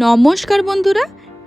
নমস্কার বন্ধুরা,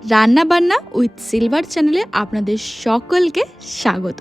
রান্না বান্না উইথ সিলভার চ্যানেলে আপনাদের সকলকে স্বাগত।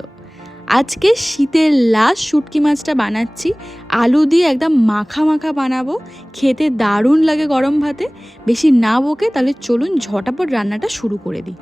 আজকে শীতের লাস্ট শুটকি মাছটা বানাচ্ছি, আলু দিয়ে একদম মাখা মাখা বানাবো, খেতে দারুণ লাগে গরম ভাতে, বেশি না বকে তাহলে চলুন ঝটাপট রান্নাটা শুরু করে দিই।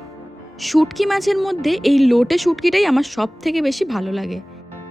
শুটকি মাছের মধ্যে এই লোটে শুটকিটাই আমার সব থেকে বেশি ভালো লাগে।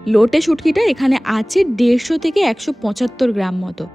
লোটে শুটকিটা এখানে আছে দেড়শো থেকে একশো পঁচাত্তর গ্রাম মতো।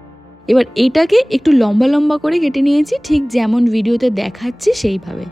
এবার এটাকে একটু লম্বা লম্বা করে কেটে নিয়েছি, ঠিক যেমন ভিডিওতে দেখাচ্ছি সেইভাবে।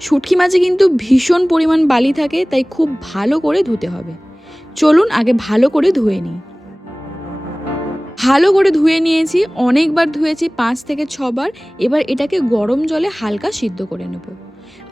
শুটকি মাছে কিন্তু ভীষণ পরিমাণ বালি থাকে, তাই খুব ভালো করে ধুতে হবে। চলুন আগে ভালো করে ধুয়ে নিই। ভালো করে ধুয়ে নিয়েছি, অনেকবার ধুয়েছি, পাঁচ থেকে ছবার। এবার এটাকে গরম জলে হালকা সিদ্ধ করে নেব।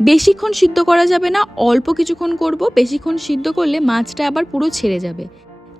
বেশিক্ষণ সিদ্ধ করা যাবে না, অল্প কিছুক্ষণ করব। বেশিক্ষণ সিদ্ধ করলে মাছটা আবার পুরো ছেড়ে যাবে।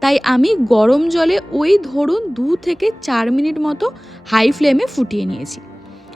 তাই আমি গরম জলে ওই ধরুন দু থেকে চার মিনিট মতো হাই ফ্লেমে ফুটিয়ে নিয়েছি।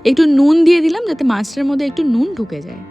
একটু নুন দিয়ে দিলাম যাতে মাছটার মধ্যে একটু নুন ঢুকে যায়।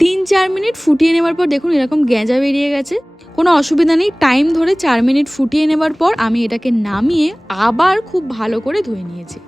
তিন চার মিনিট ফুটিয়ে নেবার পর দেখুন এরকম গেঁজা বেরিয়ে গেছে। কোনো অসুবিধা নেই টাইম ধরে চার মিনিট ফুটিয়ে নেবার পর আমি এটাকে নামিয়ে আবার খুব ভালো করে ধুয়ে নিয়েছি।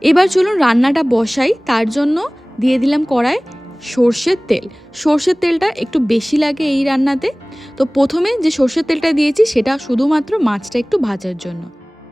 এবার চলুন রান্নাটা বসাই, তার জন্য দিয়ে দিলাম কড়ায় সর্ষের তেল। সর্ষের তেলটা একটু বেশি লাগে এই রান্নাতে। তো প্রথমে যে সর্ষের তেলটা দিয়েছি, সেটা শুধুমাত্র মাছটা একটু ভাজার জন্য।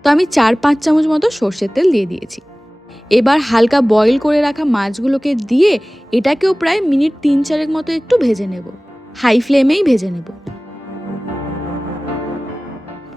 তো আমি চার, পাঁচ চামচ মতো সর্ষের তেল দিয়ে দিয়েছি। এবার হালকা বয়েল করে রাখা মাছগুলোকে দিয়ে এটাকেও প্রায় মিনিট তিন চারেক মতো একটু ভেজে নেব। হাই ফ্লেমেই ভেজে নেব।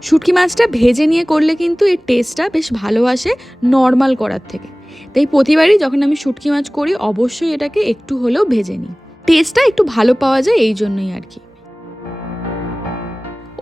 শুটকি মাছটা ভেজে নিয়ে করলে কিন্তু এর টেস্টটা বেশ ভালো আসে নর্মাল করার থেকে। তাই প্রতিবারই যখন আমি শুটকি মাছ করি, অবশ্যই এটাকে একটু হলেও ভেজে নিই। টেস্টটা একটু ভালো পাওয়া যায় এই জন্যই আর কি।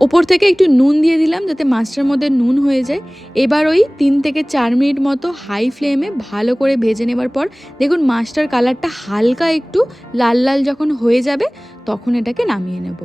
ওপর থেকে একটু নুন দিয়ে দিলাম যাতে মাছটার মধ্যে নুন হয়ে যায়। এবার ওই তিন থেকে চার মিনিট মতো হাই ফ্লেমে ভালো করে ভেজে নেবার পর, দেখুন মাছটার কালারটা হালকা একটু লাল লাল যখন হয়ে যাবে, তখন এটাকে নামিয়ে নেব।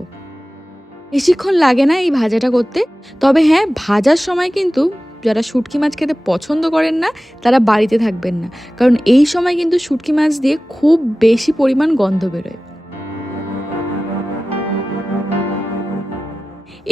বেশিক্ষণ লাগে না এই ভাজাটা করতে। তবে হ্যাঁ ভাজার সময় কিন্তু যারা শুটকি মাছ খেতে পছন্দ করেন না, তারা বাড়িতে থাকবেন না। কারণ এই সময় কিন্তু শুটকি মাছ দিয়ে খুব বেশি পরিমাণ গন্ধ বেরোয়।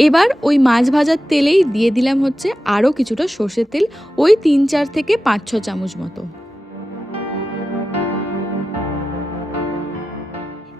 এবার ওই মাছ ভাজার তেলেই দিয়ে দিলাম হচ্ছে আরও কিছুটা সর্ষের তেল, ওই তিন, চার থেকে পাঁচ, ছ চামচ মতো।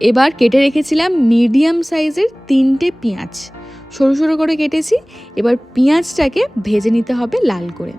এবার কেটে রেখেছিলাম মিডিয়াম সাইজের তিনটে পেঁয়াজ। সরু সরু করে কেটেছি। এবার পেঁয়াজটাকে ভেজে নিতে হবে লাল করে।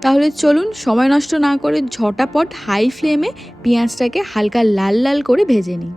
তাহলে চলুন, সময় নষ্ট না করে ঝটাপট হাই ফ্লেমে পেঁয়াজটাকে হালকা লাল লাল করে ভেজে নিই।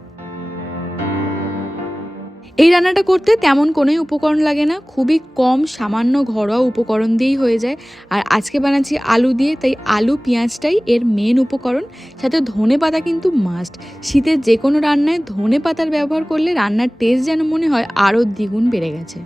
এই রান্নাটা করতে তেমন কোনোই উপকরণ লাগে না, খুবই কম, সামান্য ঘরোয়া উপকরণ দিয়েই হয়ে যায়। আর আজকে বানাচ্ছি আলু দিয়ে, তাই আলু, পেঁয়াজটাই এর মেন উপকরণ। সাথে ধনে পাতা কিন্তু মাস্ট শীতের যে কোনো রান্নায় ধনে পাতার ব্যবহার করলে রান্নার টেস্ট যেন মনে হয় আরও দ্বিগুণ বেড়ে গেছে।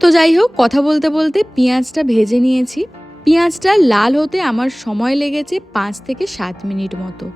তো যাই হোক, কথা বলতে বলতে পেঁয়াজটা ভেজে নিয়েছি। পেঁয়াজটা লাল হতে আমার সময় লেগেছে পাঁচ থেকে সাত মিনিট মতো।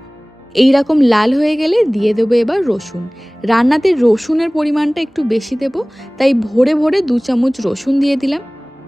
এই রকম লাল হয়ে গেলে দিয়ে দেবো এবার রসুন। রান্নাতে রসুনের পরিমাণটা একটু বেশি দেব, তাই ভোরে ভোরে দু চামচ রসুন দিয়ে দিলাম,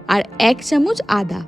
আর এক চামচ আদা।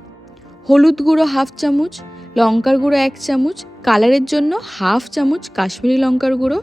হলুদ গুঁড়ো হাফ চামচ, লঙ্কার গুঁড়ো এক চামচ, কালারের জন্য হাফ চামচ কাশ্মীরি লঙ্কার গুঁড়ো,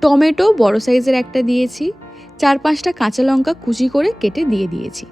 টমেটো বড় সাইজের একটা দিয়েছি, চার পাঁচটা কাঁচা লঙ্কা কুচি করে কেটে দিয়ে দিয়েছি।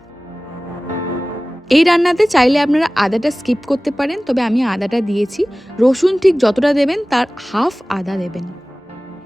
এই রান্নাতে চাইলে আপনারা আদাটা স্কিপ করতে পারেন, তবে আমি আদাটা দিয়েছি। রসুন ঠিক যতটা দেবেন, তার হাফ আদা দেবেন।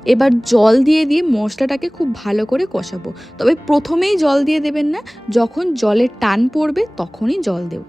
এবার জল দিয়ে দিয়ে মশলাটাকে খুব ভালো করে কষাবো। তবে প্রথমেই জল দিয়ে দেবেন না, যখন জলের টান পড়বে তখনই জল দেব।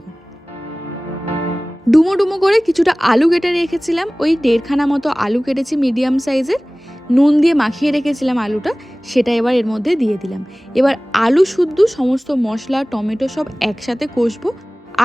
ডুমো ডুমো করে কিছুটা আলু কেটে রেখেছিলাম, ওই দেড়খানা মতো আলু কেটেছি মিডিয়াম সাইজের। নুন দিয়ে মাখিয়ে রেখেছিলাম আলুটা, সেটা এবার এর মধ্যে দিয়ে দিলাম। এবার আলু শুদ্ধ সমস্ত মশলা, টমেটো সব একসাথে কষবো।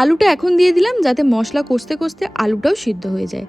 আলুটা এখন দিয়ে দিলাম যাতে মশলা কষতে কষতে আলুটাও সিদ্ধ হয়ে যায়।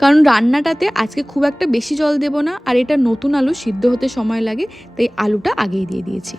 কারণ রান্নাটাতে আজকে খুব একটা বেশি জল দেব না, আর এটা নতুন আলু সিদ্ধ হতে সময় লাগে, তাই আলুটা আগেই দিয়ে দিয়েছি।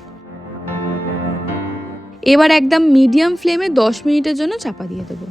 এবার একদম মিডিয়াম ফ্লেমে দশ মিনিটের জন্য চাপা দিয়ে দেবো।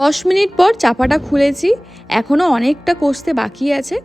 দশ মিনিট পর চাপাটা খুলেছি এখনও অনেকটা কষতে বাকি আছে।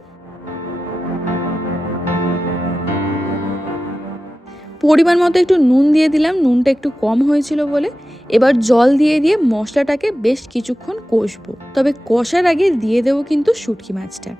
পরিমাণ মতো একটু নুন দিয়ে দিলাম, নুনটা একটু কম হয়েছিল বলে। এবার জল দিয়ে দিয়ে মশলাটাকে বেশ কিছুক্ষণ কষবো। তবে কষার আগে দিয়ে দেবো কিন্তু শুটকি মাছটা।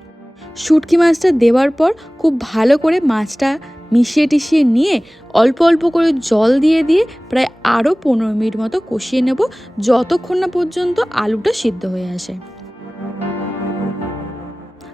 শুটকি মাছটা দেওয়ার পর খুব ভালো করে মাছটা মিশিয়ে টিশিয়ে নিয়ে অল্প অল্প করে জল দিয়ে দিয়ে প্রায় আরও পনেরো মিনিট মতো কষিয়ে নেব যতক্ষণ না পর্যন্ত আলুটা সিদ্ধ হয়ে আসে।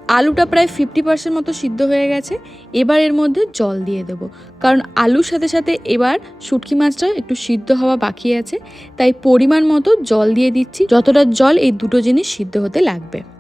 আলুটা প্রায় ফিফটি পার্সেন্ট মতো সিদ্ধ হয়ে গেছে। এবার এর মধ্যে জল দিয়ে দেবো। কারণ আলুর সাথে সাথে এবার শুটকি মাছটা একটু সিদ্ধ হওয়া বাকি আছে। তাই পরিমাণ মতো জল দিয়ে দিচ্ছি। যতটা জল এই দুটো জিনিস সিদ্ধ হতে লাগবে।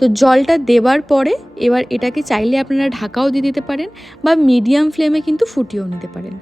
তো জলটা দেওয়ার পরে এবার এটাকে চাইলে আপনারা ঢাকাও দিয়ে দিতে পারেন বা মিডিয়াম ফ্লেমে কিন্তু ফুটিয়েও নিতে পারেন।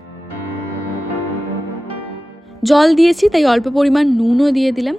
জল দিয়েছি, তাই অল্প পরিমাণ নুনও দিয়ে দিলাম।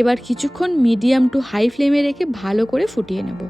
এবার কিছুক্ষণ মিডিয়াম টু হাই ফ্লেমে রেখে ভালো করে ফুটিয়ে নেব।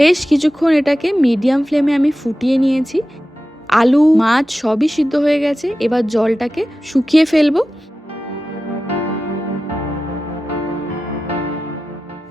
বেশ কিছুক্ষণ এটাকে মিডিয়াম ফ্লেমে আমি ফুটিয়ে নিয়েছি। আলু, মাছ সবই সিদ্ধ হয়ে গেছে। এবার জলটাকে শুকিয়ে ফেলব।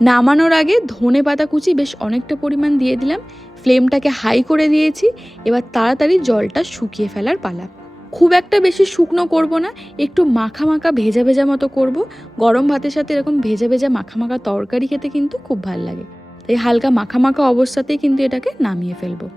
নামানোর আগে ধনে পাতা কুচি বেশ অনেকটা পরিমাণ দিয়ে দিলাম। ফ্লেমটাকে হাই করে দিয়েছি। এবার তাড়াতাড়ি জলটা শুকিয়ে ফেলার পালা। খুব একটা বেশি শুকনো করব না, একটু মাখা মাখা ভেজা ভেজা মতো করব। গরম ভাতের সাথে এরকম ভেজা ভেজা মাখা মাখা তরকারি খেতে কিন্তু খুব ভালো লাগে। তাই হালকা মাখা মাখা অবস্থাতেই কিন্তু এটাকে নামিয়ে ফেলব।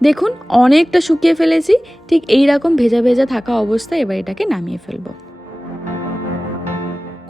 দেখুন, অনেকটা শুকিয়ে ফেলেছি, ঠিক এই রকম ভেজা ভেজা থাকা অবস্থায় এবার এটাকে নামিয়ে ফেলব।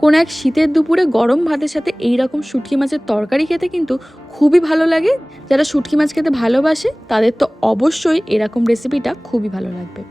কোন এক শীতের দুপুরে গরম ভাতের সাথে এই রকম শুটকি মাছের তরকারি খেতে কিন্তু খুবই ভালো লাগে। যারা শুটকি মাছ খেতে ভালোবাসে, তাদের তো অবশ্যই এরকম রেসিপিটা খুবই ভালো লাগবে।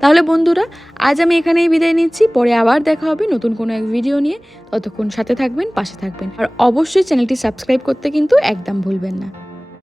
তাহলে বন্ধুরা, আজ আমি এখানেই বিদায় নিচ্ছি। পরে আবার দেখা হবে নতুন কোনো এক ভিডিও নিয়ে। ততক্ষণ সাথে থাকবেন, পাশে থাকবেন। আর অবশ্যই চ্যানেলটি সাবস্ক্রাইব করতে কিন্তু একদম ভুলবেন না।